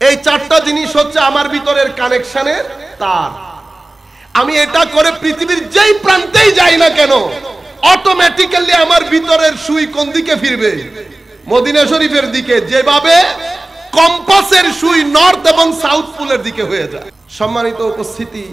এই চারটা জিনিস হচ্ছে আমার ভিতরের কানেকশনের তার। আমি এটা করে পৃথিবীর যেই প্রান্তেই যাই না কেন অটোমেটিক্যালি আমার ভিতরের সুই কোন দিকে ফিরবে? মদিনা শরীফের দিকে, যেভাবে কম্পাসের সুই নর্থ এবং সাউথ পোলের দিকে হয়ে যায়। সম্মানিত উপস্থিতি,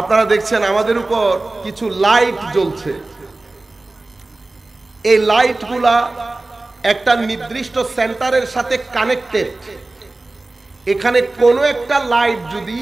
আপনারা দেখছেন আমাদের উপর কিছু লাইট জ্বলছে। এই লাইটগুলা একটা নির্দিষ্ট সেন্টারের সাথে কানেক্টেড এখানে কোনো একটা লাইট যদি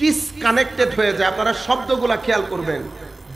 ডিসকানেক্টেড হয়ে যায়, আপনারা শব্দগুলা খেয়াল করবেন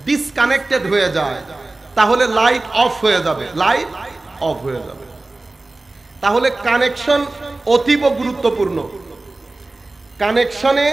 ডিসকানেক্টেড হয়ে যায়, তাহলে লাইট অফ হয়ে যাবে লাইট অফ হয়ে যাবে। তাহলে কানেকশন অতীব গুরুত্বপূর্ণ। কানেকশনে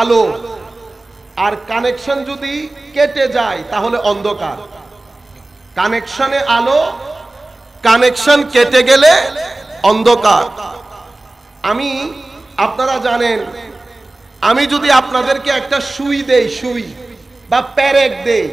আলো, আর কানেকশন যদি কেটে যায়, তাহলে অন্ধকার। কানেকশনে আলো কানেকশন কেটে গেলে অন্ধকার। আমি, আপনারা জানেন, আমি যদি আপনাদেরকে একটা সুই দেই, সুই বা প্যারেক দেই,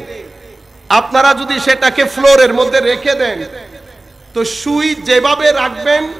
আপনারা যদি সেটাকে ফ্লোরের মধ্যে রেখে দেন, তো সুই যেভাবে রাখবেন,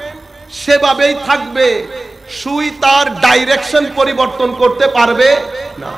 সেভাবেই থাকবে। সুই তার ডাইরেকশন পরিবর্তন করতে পারবে না।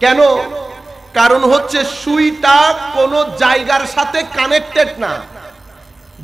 কেন? কারণ হচ্ছে সুইটা কোনো জায়গার সাথে কানেক্টেড না।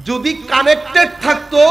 যদি কানেক্টেড থাকতো,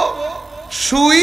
সুই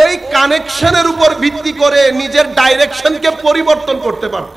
ওই কানেকশনের উপর ভিত্তি করে নিজের ডাইরেকশনকে পরিবর্তন করতে পারত।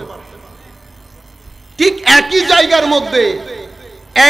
ঠিক একই জায়গার মধ্যে,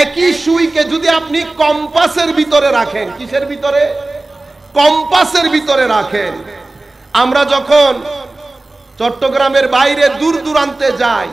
একই সুইকে যদি আপনি কম্পাসের ভিতরে রাখেন, কিসের ভিতরে? কম্পাসের ভিতরে রাখেন। আমরা যখন চট্টগ্রামের বাইরে দূর দূরান্তে যাই,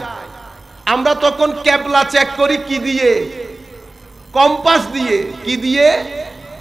আমরা তখন ক্যাবলা চেক করি কি দিয়ে? কম্পাস দিয়ে, কি দিয়ে?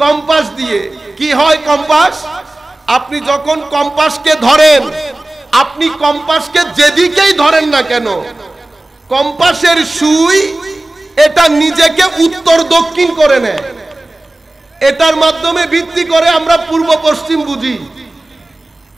কম্পাস দিয়ে। কি হয় কম্পাস আপনি যখন কম্পাসকে ধরেন, আপনি কম্পাসকে যেদিকেই ধরেন না কেন, কম্পাসের সুই এটা নিজেকে উত্তর দক্ষিণ করে নেয়। এটার মাধ্যমে ভিত্তি করে আমরা পূর্ব পশ্চিম বুঝি।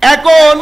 এখন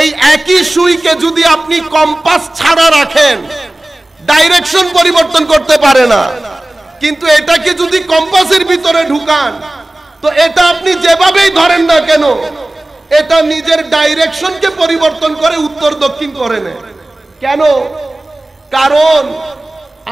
এই একই সুইকে যদি আপনি কম্পাস ছাড়া রাখেন ডাইরেকশন পরিবর্তন করতে পারে না। কিন্তু এটাকে যদি কম্পাসের ভিতরে ঢুকান তো এটা আপনি যেভাবেই ধরেন না কেন, এটা নিজের ডাইরেকশনকে পরিবর্তন করে উত্তর দক্ষিণ করে নেয়। কেন? কারণ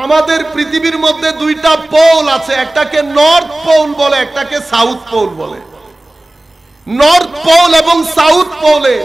আমাদের পৃথিবীর মধ্যে দুইটা পোল আছে, একটাকে নর্থ পোল বলে, একটাকে সাউথ পোল বলে। নর্থ পোল এবং সাউথ পোলে,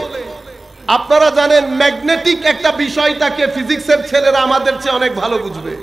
আপনারা জানেন, ম্যাগনেটিক একটা বিষয়টাকে ফিজিক্সের ছেলেরা আমাদের চেয়ে অনেক ভালো বুঝবে।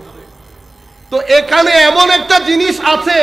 তো এখানে এমন একটা জিনিস আছে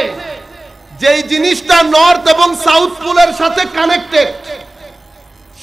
যেই জিনিসটা নর্থ এবং সাউথ পোলের সাথে কানেক্টেড,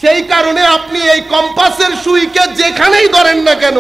সেই কারণে আপনি এই কম্পাসের সুইকে যেখানেই ধরেন না কেন,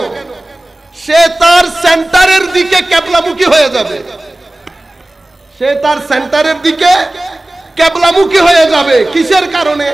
সে তার সেন্টারের দিকে ক্যাবলামুখী হয়ে যাবে। সে তার সেন্টারের দিকে ক্যাবলামুখী হয়ে যাবে। কিসের কারণে?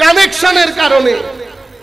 কানেকশনের কারণে।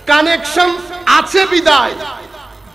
কানেকশন আছে বিদায়।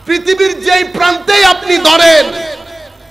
পৃথিবীর যেই প্রান্তেই আপনি ধরেন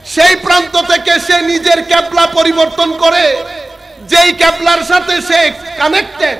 সেই প্রান্ত থেকে সে নিজের ক্যাবলা পরিবর্তন করে, যেই ক্যাবলার সাথে সে কানেক্টেড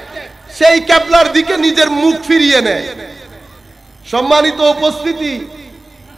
সেই ক্যাবলার দিকে নিজের মুখ ফিরিয়ে নেয়। সম্মানিত উপস্থিতি,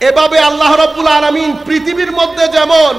এভাবে আল্লাহ রাব্বুল আলামিন পৃথিবীর মধ্যে যেমন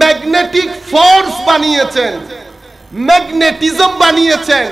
ম্যাগনেটিক ফোর্স বানিয়েছেন ম্যাগনেটিজম বানিয়েছেন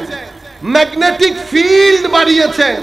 ম্যাগনেটিক ফিল্ড বানিয়েছেন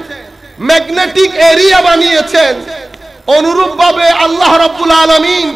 ম্যাগনেটিক এরিয়া বানিয়েছেন, অনুরূপভাবে আল্লাহ রাব্বুল আলামিন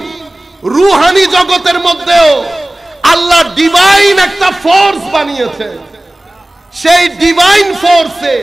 রুহানি জগতের মধ্যেও আল্লাহ ডিভাইন একটা ফোর্স বানিয়েছেন সেই ডিভাইন ফোর্সে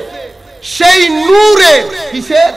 সেই নূরের কিসের?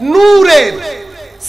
নূরের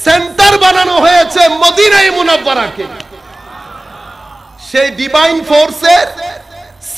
সেন্টার বানানো হয়েছে মদিনায় মুনাব্বারাকে। সেই ডিভাইন ফোর্সের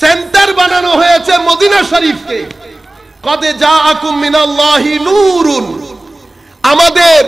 সেন্টার বানানো হয়েছে মদিনা শরীফকে। কদে যা আকুম মিনাল্লাহি নূরুন। আমাদের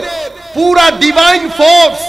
পুরা ডিভাইন ফোর্স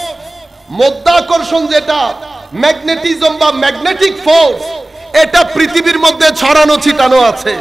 মধ্যাকর্ষণ যেটা ম্যাগনেটিজম বা ম্যাগনেটিক ফোর্স এটা পৃথিবীর মধ্যে ছড়ানো, ছিটানো আছে।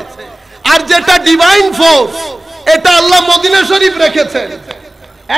আর যেটা ডিভাইন ফোর্স এটা আল্লাহ মদিনা শরীফ রেখেছেন।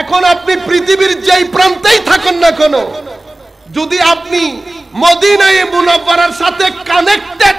এখন আপনি পৃথিবীর যেই প্রান্তেই থাকুন না কেন, যদি আপনি মদিনায় মুনাব্বারার সাথে কানেক্টেড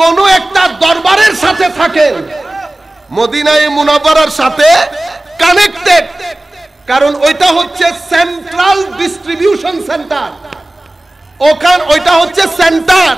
কোন একটা দরবারের সাথে থাকেন, মদিনায় মুনাব্বারার সাথে কানেক্টেড কারণ ওইটা হচ্ছে সেন্ট্রাল ডিস্ট্রিবিউশন সেন্টার ওখান ওইটা হচ্ছে সেন্টার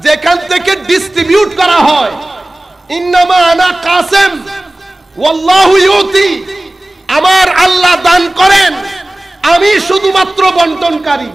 যেখান থেকে ডিস্ট্রিবিউট করা হয়। আনা কাসেম, ওয়াল্লাহু ইউতি, আমার আল্লাহ দান করেন। আমি শুধুমাত্র বন্টনকারী।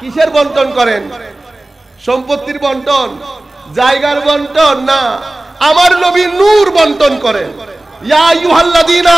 কিসের বন্টন করেন? সম্পত্তির বন্টন, জায়গার বন্টন, না, আমার নবী নূর বন্টন করেন। ইয়া আইয়ুহাল্লাযীনা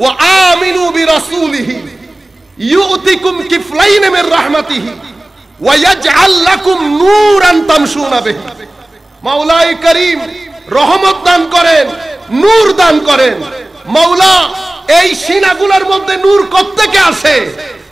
ওয়া আমিনু বিরাসূলিহি ইউতিকুম কিফলাইন মির রাহমাতিহি ওয়া ইয়াজআল লাকুম নূরান তামশুনা বিহি মাওলাই করিম রহমত দান করেন, নূর দান করেন। মাওলা এই সিনাগুলোর মধ্যে নূর কোত্থেকে আসে?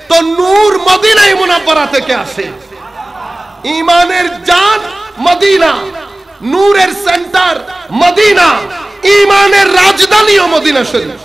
তো নূর মদিনায় মুনাব্বারা থেকে আসে। ইমানের জান মদিনা, নূরের সেন্টার মদিনা, ইমানের রাজধানীও মদিনা শরীফ।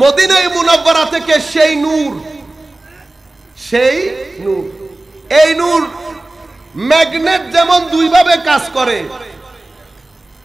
মদিনায় মুনাব্বারা থেকে সেই নূর। সেই নূর। এই নূর ম্যাগনেট যেমন দুই ভাবে কাজ করে,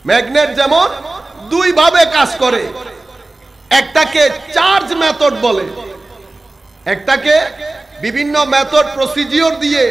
ম্যাগনেট যেমন দুই ভাবে কাজ করে। একটাকে চার্জ মেথড বলে, একটাকে বিভিন্ন মেথড, প্রসিজিওর দিয়ে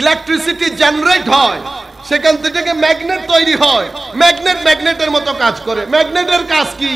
ইলেকট্রিসিটি জেনারেট হয়। সেখান থেকে ম্যাগনেট তৈরি হয়। ম্যাগনেট ম্যাগনেটের মতো কাজ করে। ম্যাগনেটের কাজ কি?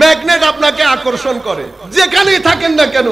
ম্যাগনেট আপনাকে আকর্ষণ করে। যেখানেই থাকেন না কেন,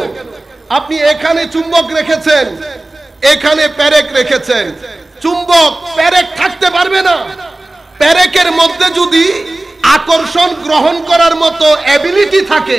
আপনি এখানে চুম্বক রেখেছেন, এখানে প্যারেক রেখেছেন। চুম্বক, প্যারেক থাকতে পারবে না। প্যারেকের মধ্যে যদি আকর্ষণ গ্রহণ করার মতো অ্যাবিলিটি থাকে,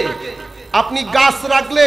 আপনি গাছ রাখলে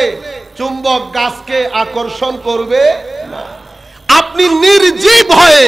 চুম্বক গাছকে আকর্ষণ করবে। আপনি নির্জীব হয়ে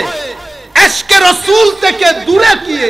এশকে রসুল থেকে দূরে গিয়ে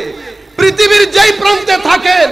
পৃথিবীর যেই প্রান্তে থাকেন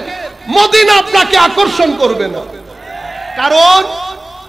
মদিনা আপনাকে আকর্ষণ করবে না। কারণ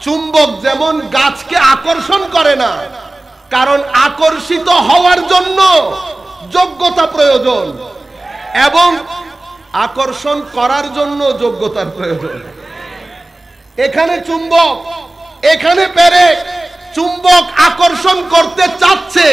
চুম্বক যেমন গাছকে আকর্ষণ করে না, কারণ আকর্ষিত হওয়ার জন্য যোগ্যতা প্রয়োজন এবং আকর্ষণ করার জন্য যোগ্যতার প্রয়োজন। এখানে চুম্বক, এখানে পেরেক। চুম্বক আকর্ষণ করতে চাচ্ছে।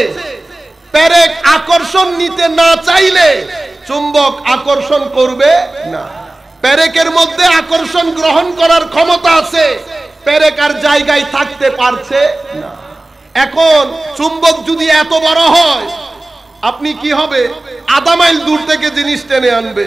পেরেক আকর্ষণ নিতে না চাইলে চুম্বক আকর্ষণ করবে না। পেরেকের মধ্যে আকর্ষণ গ্রহণ করার ক্ষমতা আছে। পেরেক আর জায়গায় থাকতে পারছে এখন চুম্বক যদি এত বড় হয়, আপনি কি হবে? আধা মাইল দূর থেকে জিনিস টেনে আনবে।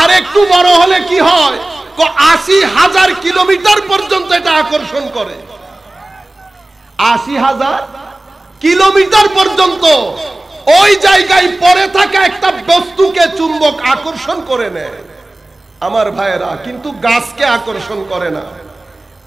আর একটু বড় হলে কি হয়? আশি হাজার কিলোমিটার পর্যন্ত এটা আকর্ষণ করে। আশি হাজার কিলোমিটার পর্যন্ত ওই জায়গায় পরে থাকা একটা বস্তুকে চুম্বক আকর্ষণ করে নেয়। আমার ভাইয়েরা, কিন্তু গাছকে আকর্ষণ করে না।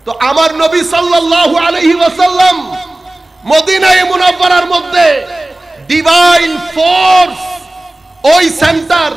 তো আমার নবী সাল্লাল্লাহু আলাইহি ওয়াসাল্লাম মদিনায়ে মুনাফারার মধ্যে ডিভাইন ফোর্স ওই সেন্টার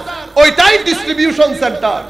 ওইটাই ডিস্ট্রিবিউশন সেন্টার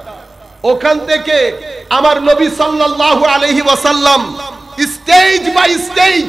ওখান থেকে আমার নবী সাল্লাল্লাহু আলাইহি ওয়াসাল্লাম স্টেজ বাই স্টেজ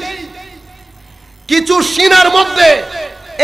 কিছু সিনার মধ্যে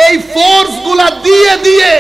এই ফোর্সগুলা দিয়ে দিয়ে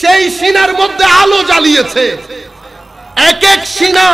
সেই সিনার মধ্যে আলো জ্বালিয়েছে। এক এক সিনা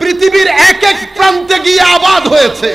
পৃথিবীর এক এক প্রান্তে গিয়ে আবাদ হয়েছে।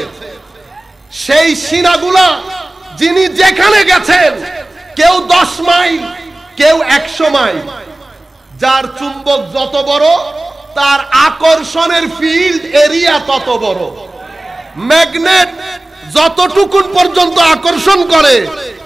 সেই সিনাগুলা যিনি যেখানে গেছেন, কেউ দশ মাইল, কেউ একশো মাইল। যার চুম্বক যত বড়, তার আকর্ষণের ফিল্ড এরিয়া তত বড়। ম্যাগনেট যতটুকুন পর্যন্ত আকর্ষণ করে,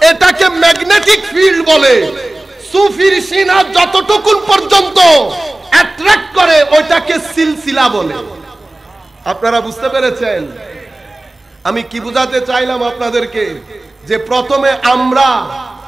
এটাকে ম্যাগনেটিক ফিল্ড বলে। সুফির সিনা যতটুকুন পর্যন্ত অ্যাট্রাক্ট করে ওইটাকে সিলসিলা বলে। আপনারা বুঝতে পেরেছেন? আমি কি বুঝাতে চাইলাম আপনাদেরকে? যে প্রথমে আমরা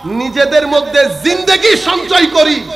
নিজেদের মধ্যে জিন্দেগি সঞ্চয় করি।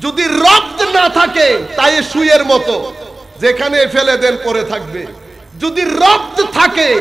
যদি রক্ত না থাকে, তাই সুয়ের মতো। যেখানে ফেলে দেন পড়ে থাকবে। যদি রক্ত থাকে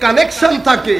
কানেকশন থাকে,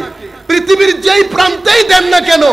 পৃথিবীর যেই প্রান্তেই দেন না কেন,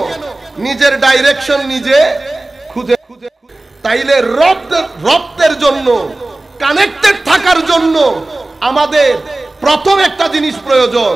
নিজের ডাইরেকশন নিজে খুঁজে খুঁজে তাইলে রক্ত, রক্তের জন্য কানেক্টেড থাকার জন্য আমাদের প্রথম একটা জিনিস প্রয়োজন,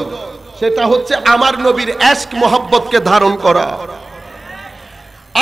সেটা হচ্ছে আমার নবীর এশক মোহাব্বতকে ধারণ করা।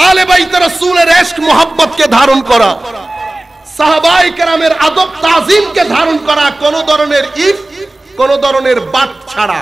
আলে বাইতে রাসূলের এশক মোহাব্বতকে ধারণ করা। সাহাবাই কেরামের আদব তাজিমকে ধারণ করা কোন ধরনের ইফ, কোন ধরনের বাট ছাড়া।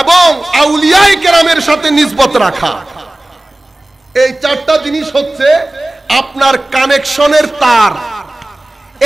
এবং আউলিয়াই কেরামের সাথে নিসবত রাখা। এই চারটা জিনিস হচ্ছে আপনার কানেকশনের তার।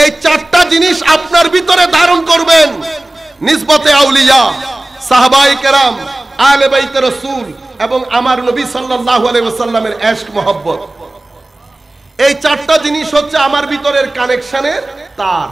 এই চারটা জিনিস আপনার ভিতরে ধারণ করবেন। নিসবতে আউলিয়া সাহাবাই কেরাম আলে বাইতে রসুল এবং আমার নবী সাল্লাল্লাহু আলাইহি ওয়াসাল্লামের এশক মোহব্বত। এই চারটা জিনিস হচ্ছে আমার ভিতরের কানেকশনের তার।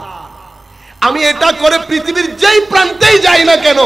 আমি এটা করে পৃথিবীর যেই প্রান্তেই যাই না কেন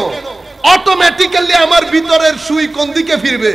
অটোমেটিক্যালি আমার ভিতরের সুই কোন দিকে ফিরবে?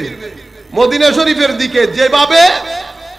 মদিনা শরীফের দিকে। যেভাবে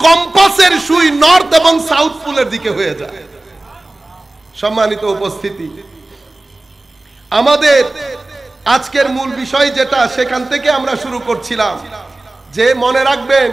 কম্পাসের সুই নর্থ এবং সাউথ পুলের দিকে হয়ে যায়। সম্মানিত উপস্থিতি, আমাদের আজকের মূল বিষয় যেটা, সেখান থেকে আমরা শুরু করছিলাম। যে মনে রাখবেন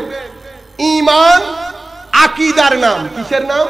ইমান আকিদার নাম। কিসের নাম?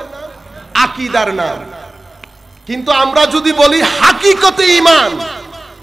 আকিদার নাম। কিন্তু আমরা যদি বলি হাকিকতে ইমান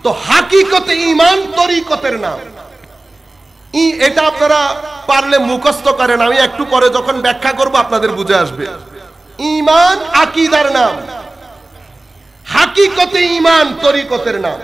তো হাকিকতে ইমান তরিকতের নাম। এটা আপনারা পারলে মুখস্থ করেন, আমি একটু পরে যখন ব্যাখ্যা করব আপনাদের বুঝে আসবে। ইমান আকিদার নাম। হাকিকতে ইমান তরিকতের নাম।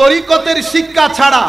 তরিকতের শিক্ষা ছাড়া,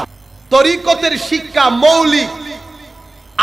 তরিকতের শিক্ষা মৌলিক,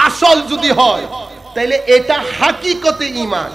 আসল যদি হয় তাহলে এটা হাকিকতে ইমান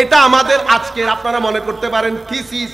এটা আমাদের আজকের, আপনারা মনে করতে পারেন থিসিস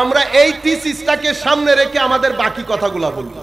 আমরা এই থিসিসটাকে সামনে রেখে আমাদের বাকি কথাগুলো বলব।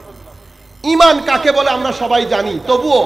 ইমান কাকে বলে আমরা সবাই জানি। তবুও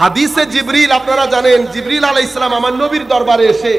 হাদিসে জিবরিল আপনারা জানেন, জিবরিল আলাইহিস ইসলাম আমার নবীর দরবারে এসে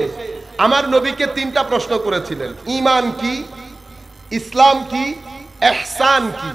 আমার নবীকে তিনটা প্রশ্ন করেছিলেন। ইমান কি? ইসলাম কি? এহসান কি?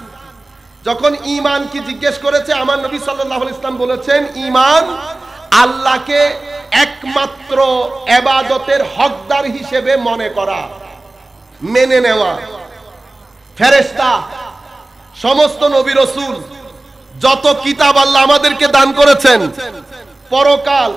যখন ইমান কি জিজ্ঞেস করেছে, আমার নবী আলাইহি ইসলাম বলেছেন ইমান আল্লাহকে একমাত্র এবাদতের হকদার হিসেবে মনে করা, মেনে নেওয়া। ফেরেশতা, সমস্ত নবী রসুল যত কিতাব আল্লাহ আমাদেরকে দান করেছেন, পরকাল,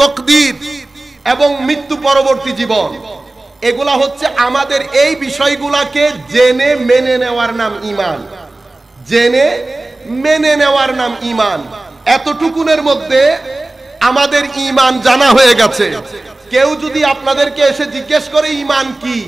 তকদির এবং মৃত্যু পরবর্তী জীবন, এগুলা হচ্ছে আমাদের এই বিষয়গুলাকে জেনে মেনে নেওয়ার নাম ইমান জেনে মেনে নেওয়ার নাম ইমান এতটুকুনের মধ্যে আমাদের ইমান জানা হয়ে গেছে। কেউ যদি আপনাদেরকে এসে জিজ্ঞেস করে ইমান কি?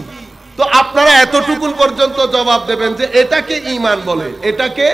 তো আপনারা এতটুকুন পর্যন্ত জবাব দেবেন যে, এটাকে ইমান বলে। এটাকে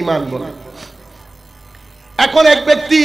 ইমান বলে। এখন এক ব্যক্তি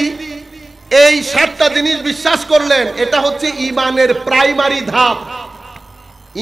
এই সাতটা জিনিস বিশ্বাস করলেন, এটা হচ্ছে ইমানের প্রাইমারি ধাপ।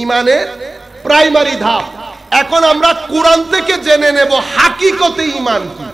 ইমানের প্রাইমারি ধাপ। এখন আমরা কোরআন থেকে জেনে নেব, হাকিকতে ইমান কি?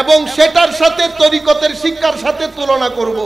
এবং সেটার সাথে তরিকতের শিক্ষার সাথে তুলনা করব।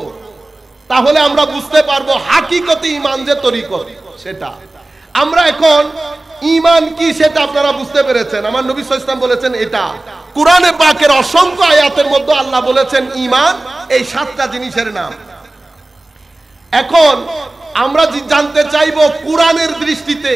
তাহলে আমরা বুঝতে পারব হাকিকতে ইমান যে তরিকত, সেটা। আমরা এখন ইমান কি সেটা আপনারা বুঝতে পেরেছেন। আমার নবী ইসলাম বলেছেন এটা। কোরআনে পাকের অসংখ্য আয়াতের মধ্যে আল্লাহ বলেছেন ইমান এই সাতটা জিনিসের নাম। এখন আমরা জানতে চাইব, কোরআনের দৃষ্টিতে,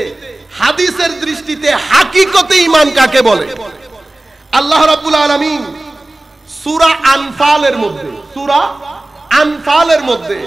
হাদিসের দৃষ্টিতে হাকিকতে ইমান কাকে বলে? আল্লাহ রাব্বুল আলামিন সূরা আনফালের মধ্যে, সূরা আনফালের মধ্যে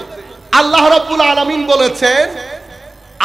আল্লাহ রাব্বুল আলামিন বলেছেন,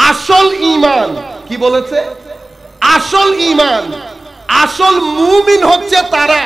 আসল ইমান কি বলেছে? আসল ইমান আসল মুমিন হচ্ছে তারা।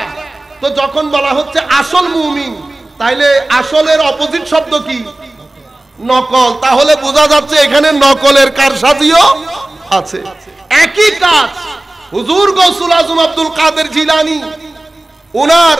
তো যখন বলা হচ্ছে আসল মুমিন, তাইলে আসলের অপোজিট শব্দ কি? নকল। তাহলে বোঝা যাচ্ছে এখানে নকলের কারসাজিও আছে। একই কাজ। হুজুর গৌসুল আজম আব্দুল কাদের জিলানি ওনার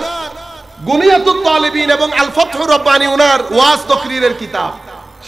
গুনিয়াতুত তালিবিন এবং আল ফতহুর রব্বানি ওনার ওয়াজ তকরিরের কিতাব।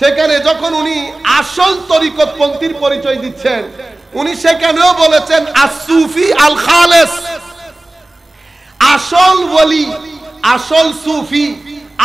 সেখানে যখন উনি আসল তরিকত পন্থীর পরিচয় দিচ্ছেন উনি সেখানেও বলেছেন আসুফি আল খালেস আসল ওলি আসল সুফি,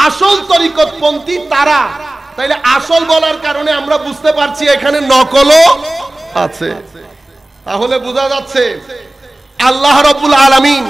আসল তরিকত পন্থী তারা। তাইলে আসল বলার কারণে আমরা বুঝতে পারছি এখানে নকলও আছে। তাহলে বোঝা যাচ্ছে, আল্লাহ রাব্বুল আলামিন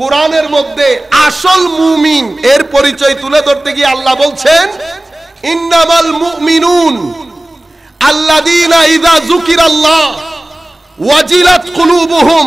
কোরআনের মধ্যে আসল মুমিন, এর পরিচয় তুলে ধরতে গিয়ে আল্লাহ বলছেন, ইন্নামাল মুমিনুন আল্লাযীনা ইযা যুকিরাল্লাহ। ওয়াজিলাত কুলুবুহুম,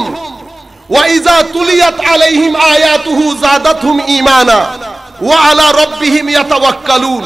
ওয়া ইযা তুলিয়াত আলাইহিম আয়াতুহু যাদাতহুম ঈমানা, ওয়া আলা রাব্বিহিম ইয়াতাওয়াক্কালুন।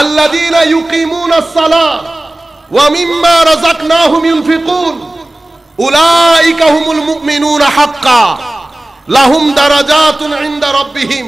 আল্লাযীনা ইউকিমুনাস সালাহ, ওয়া মিম্মা রাযাকনাহুম ইউনফিকুন। উলাইকা হুমুল মুমিনুনা হাক্কা, লাহুম দারাজাতুন ইনদা রাব্বিহিম।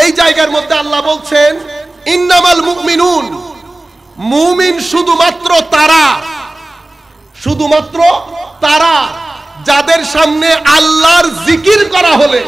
এই জায়গার মধ্যে আল্লাহ বলছেন, ইন্নামাল মুমিনুন, মুমিন শুধুমাত্র তারা শুধুমাত্র তারা যাদের সামনে আল্লাহর জিকির করা হলে,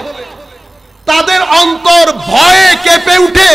তাদের অন্তর ভয়ে কেঁপে উঠে,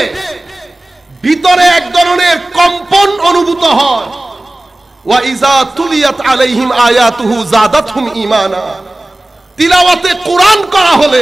ভিতরে এক ধরনের কম্পন অনুভূত হয়। আলাইহিম তিলাওয়াতে করা হলে,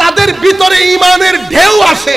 তাদের ভিতরে ঈমানের ঢেউ আসে।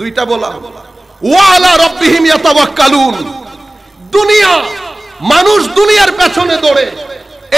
দুইটা বলা দুনিয়া মানুষ দুনিয়ার পেছনে দৌড়ে।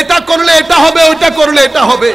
এটা করলে এটা হবে, ওইটা করলে এটা হবে।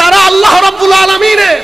তারা আল্লাহ রাব্বুল আলামিনের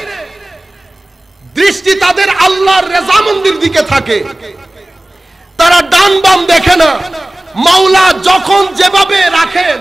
দৃষ্টি তাদের আল্লাহর রেজামন্দির দিকে থাকে। তারা ডান বাম দেখে না। মাওলা যখন যেভাবে রাখেন,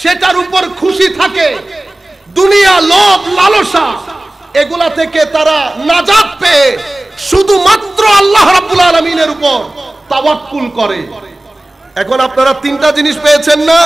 সেটার উপর খুশি থাকে। দুনিয়া লোভ, লালসা, এগুলা থেকে তারা নাজাত পেয়ে শুধুমাত্র আল্লাহ রাব্বুল আলামিনের উপর তাওয়াক্কুল করে। এখন আপনারা তিনটা জিনিস পেয়েছেন না।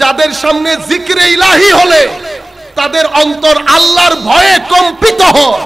যাদের সামনে জিক্রে ইলাহি হলে, তাদের অন্তর আল্লাহর ভয়ে কম্পিত হয়।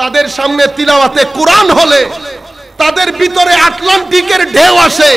তাদের সামনে তিলাওয়াতে কোরআন হলে, তাদের ভিতরে আটলান্টিকের ঢেউ আসে।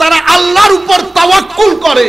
তারা আল্লাহর উপর তাওয়াক্কুল করে।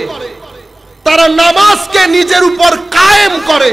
তারা নামাজকে নিজের উপর কায়েম করে।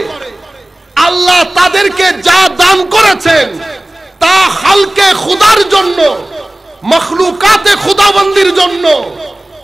আল্লাহ তাদেরকে যা দান করেছেন, তা হালকে খুদার জন্য মখলুকাতে খুদাবন্দির জন্য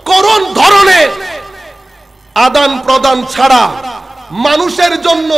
করুণ ধরনের আদান প্রদান ছাড়া মানুষের জন্য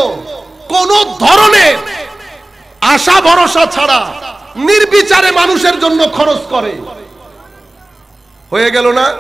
কোন ধরনের আশা ভরসা ছাড়া নির্বিচারে মানুষের জন্য খরচ করে। হয়ে গেল না?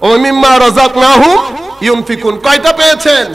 ওমিম্মা রাযাকনাহুম ইউনফিকুন। কয়টা পেয়েছেন?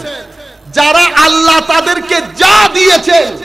যারা আল্লাহ তাদেরকে যা দিয়েছেন,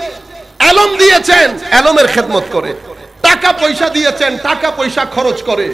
এলম দিয়েছেন, এলমের খেদমত করে। টাকা পয়সা দিয়েছেন টাকা পয়সা খরচ করে।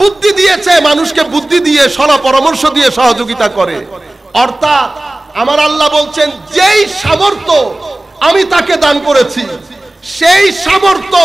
বুদ্ধি দিয়েছে, মানুষকে বুদ্ধি দিয়ে, সলা পরামর্শ দিয়ে সহযোগিতা করে। অর্থাৎ আমার আল্লাহ বলছেন, যেই সামর্থ্য আমি তাকে দান করেছি, সেই সামর্থ্য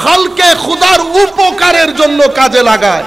খালকে খুদার উপকারের জন্য কাজে লাগায়।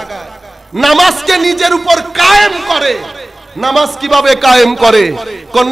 নামাজকে নিজের উপর কায়েম করে। নামাজ কীভাবে কায়েম করে?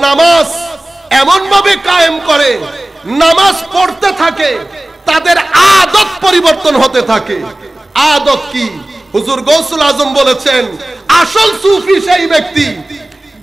নামাজ এমন ভাবে কায়েম করে, নামাজ পড়তে থাকে তাদের আদত পরিবর্তন হতে থাকে। আদত কি? হুজুর গৌসুল আজম বলেছেন, আসল সুফি সেই ব্যক্তি,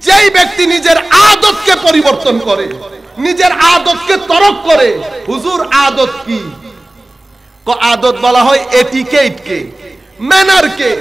যেই ব্যক্তি নিজের আদতকে পরিবর্তন করে, নিজের আদতকে তরক করে। হুজুর, আদত কি? আদত বলা হয় এটিকেটকে, ম্যানারকে।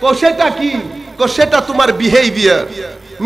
কো, সেটা কি? কো, সেটা তোমার বিহেভিয়ার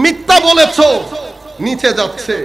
মিথ্যা বলেছ, নিচে যাচ্ছে।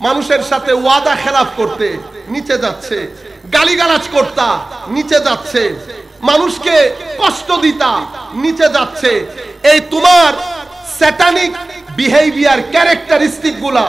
মানুষের সাথে ওয়াদা খেলাফ করতে নিচে যাচ্ছে। গালিগালাজ করতা, নিচে যাচ্ছে। মানুষকে কষ্ট দিতা, নিচে যাচ্ছে। এই তোমার স্যাটানিক বিহেভিয়ার ক্যারেক্টারিস্টিকগুলা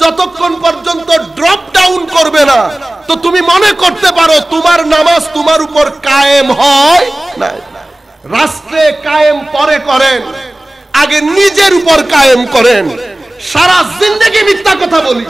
যতক্ষণ পর্যন্ত ড্রপ ডাউন করবে না, তো তুমি মনে করতে পারো তোমার নামাজ তোমার উপর কায়েম হয় না রাষ্ট্রে কায়েম পরে করেন, আগে নিজের উপর কায়েম করেন। সারা জিন্দগি মিথ্যা কথা বলি।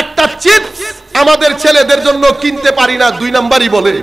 একটা চিপস আমাদের ছেলেদের জন্য কিনতে পারি না, দুই নাম্বারই বলে।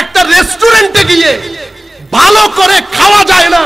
একটা রেস্টুরেন্টে গিয়ে ভালো করে খাওয়া যায় না,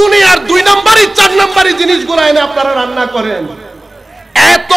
দুনিয়ার দুই নাম্বারই, চার নাম্বারই জিনিসগুলো এনে আপনারা রান্না করেন। এত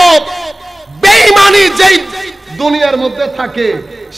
বেঈমানি যেই দুনিয়ার মধ্যে থাকে,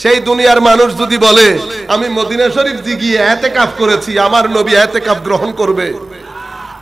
সেই দুনিয়ার মানুষ যদি বলে, আমি মদিনা শরীফ জি গিয়ে এতে কাপ করেছি, আমার নবী এতে কাপ গ্রহণ করবে।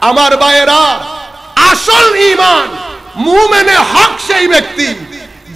আমার ভাইয়েরা, আসল ইমান মুমেনে হক সেই ব্যক্তি।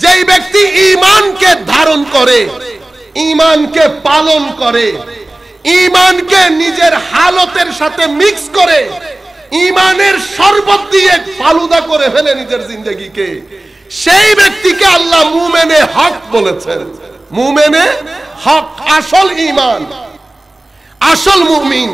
যেই ব্যক্তি ইমানকে ধারণ করে ইমানকে পালন করে ইমানকে নিজের হালতের সাথে মিক্স করে ইমানের শরবত দিয়ে ফালুদা করে ফেলে নিজের জিন্দগিকে, সেই ব্যক্তিকে আল্লাহ মুমেনে হক বলেছেন। মুমেনে হক আসল ইমান আসল মুমিন।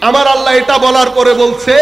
আমার আল্লাহ এটা বলার পরে বলছে,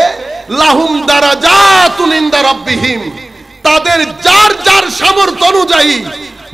লাহুম দারাজাতুন ইনদা রাব্বিহিম। তাদের যার যার সামর্থ্য অনুযায়ী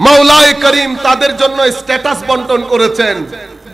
মাওলায়ে করিম তাদের জন্য স্ট্যাটাস বন্টন করেছেন।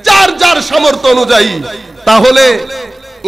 যার যার সামর্থ্য অনুযায়ী। তাহলে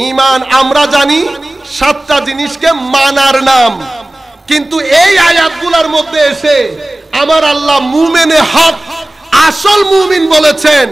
ইমান আমরা জানি, সাতটা জিনিসকে মানার নাম। কিন্তু এই আয়াতগুলোর মধ্যে এসে আমার আল্লাহ মুমেনে হক, আসল মুমিন বলেছেন,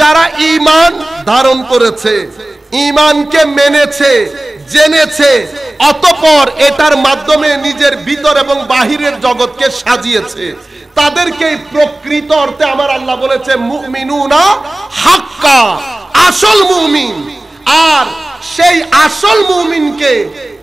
যারা ইমান ধারণ করেছে ইমানকে মেনেছে জেনেছে, অতপর এটার মাধ্যমে নিজের ভিতর এবং বাহিরের জগৎকে সাজিয়েছে। তাদেরকে প্রকৃত অর্থে আমার আল্লাহ বলেছে, মুমিনুনা হাক্কা, আসল মুমিন। আর সেই আসল মুমিনকে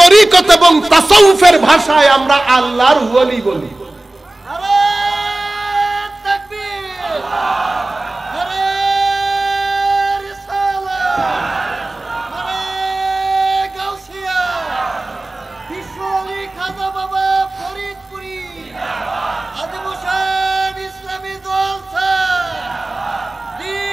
তরিকত এবং তাসাউফের ভাষায় আমরা আল্লাহর ওয়ালি বলি।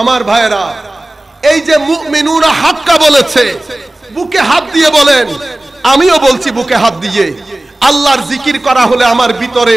আমার ভাইরা এই যে মুমিনুনা হাক্কা বলেছে, বুকে হাত দিয়ে বলেন, আমিও বলছি বুকে হাত দিয়ে, আল্লাহর জিকির করা হলে আমার ভিতরে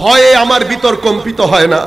ভয়ে আমার ভিতর কম্পিত হয় না।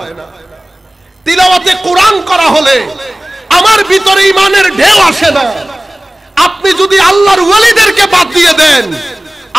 তিলাওয়াতে কোরআন করা হলে আমার ভিতরে ইমানের ঢেউ আসে না। আপনি যদি আল্লাহর ওয়ালিদেরকে বাদ দিয়ে দেন,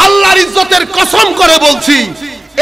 আল্লাহর ইজ্জতের কসম করে বলছি,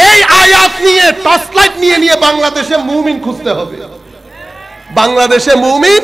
এই আয়াত নিয়ে টর্চ লাইট নিয়ে নিয়ে বাংলাদেশে মুমিন খুঁজতে হবে। বাংলাদেশে মুমিন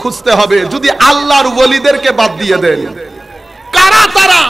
খুঁজতে হবে, যদি আল্লাহর ওলিদেরকে বাদ দিয়ে দেন। কারা তারা?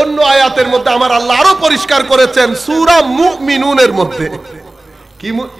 অন্য আয়াতের মধ্যে আমার আল্লাহ আরও পরিষ্কার করেছেন, সুরা মুমিনুনের মধ্যে।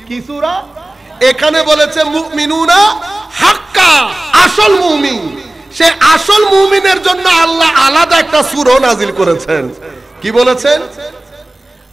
কি সুরা? এখানে বলেছে, মুমিনুনা হাক্কা, আসল মুমিন। সে আসল মুমিনের জন্য আল্লাহ আলাদা একটা সুরও নাজিল করেছেন। কি বলেছেন?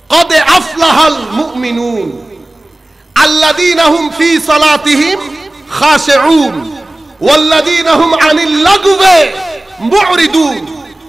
কদে আফলাহাল মুমিনুন আল্লাযীনাহুম ফি সালাতিহিম خاشعون والذين هم عن اللغو معرضون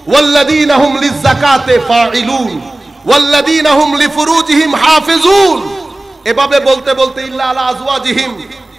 والذين هم للزكاة فاعلون والذين هم لفروجهم حافظون এভাবে বলতে বলতে ইল্লা আলা আজওয়াজিহিম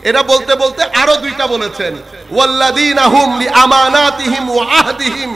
এরা বলতে বলতে আরো দুইটা বলেছেন ওয়াল্লাযীনা হুম লিআমানাতিহিম ওয়া আহদিহিম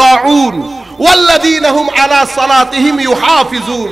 রাউন ওয়াল্লাযীনা হুম আলা সালাতিহিম ইউহাফিজুন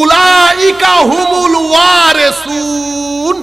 উলাইকা হুমুল ওয়ারিসুন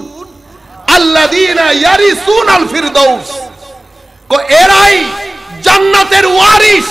আল্লাযীনা ইয়ারিসুনাল এরাই জান্নাতের ওয়ারিস।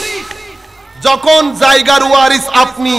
যখন জায়গার ওয়ারিস আপনি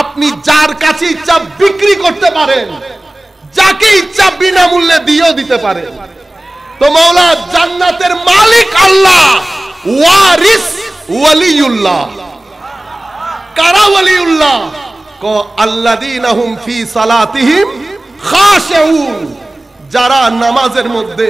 আপনি যার কাছে ইচ্ছা বিক্রি করতে পারেন, যাকে ইচ্ছা বিনামূল্যে দিয়েও দিতে পারেন। তো মাওলা, জান্নাতের মালিক আল্লাহ, ওয়ারিস ওয়ালিউল্লাহ। কারা ওয়ালিউল্লাহ? ক আল্লাযীনা হুম ফি সালাতিহিম খাশিউন। যারা নামাজের মধ্যে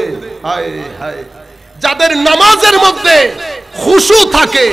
যাদের নামাজের মধ্যে খুশু থাকে,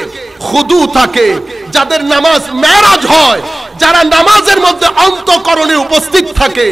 খুদু থাকে, যাদের নামাজ মেরাজ হয়, যারা নামাজের মধ্যে অন্তকরণে উপস্থিত থাকে,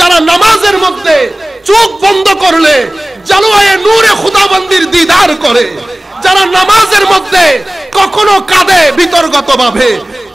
যারা নামাজের মধ্যে চোখ বন্ধ করলে জালুয়ায়ে নূরে খুদাবন্দির দিদার করে, যারা নামাজের মধ্যে কখনো কাঁদে বিতর্গত ভাবে,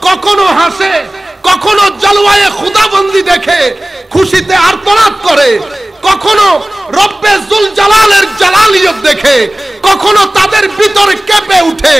কখনো হাসে, কখনো জলওয়ায়ে খুদাবন্দি দেখে খুশিতে আর্তনাদ করে কখনো রব্বে জুল জালালের জালালিয়ত দেখে, কখনো তাদের ভিতরে কেঁপে উঠে,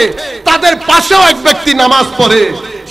তাদের পাশেও এক ব্যক্তি নামাজ পড়ে।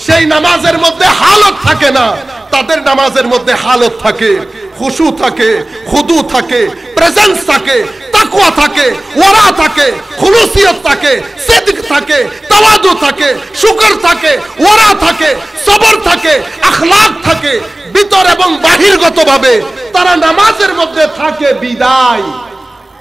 সেই নামাজের মধ্যে হালত থাকে না, তাদের নামাজের মধ্যে হালত থাকে, খুশু থাকে, খুদু থাকে প্রেজেন্স থাকে, তাকওয়া থাকে, ওয়ারা থাকে, খুলুসিয়ত থাকে, সিদক থাকে, তাওয়াদু থাকে, শুকর থাকে, ওয়ারা থাকে, সবর থাকে, আখলাক থাকে, ভিতর এবং বাহিরগতভাবে তারা নামাজের মধ্যে থাকে বিদায়।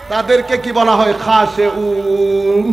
তাদেরকে কি বলা হয়? খাসে উন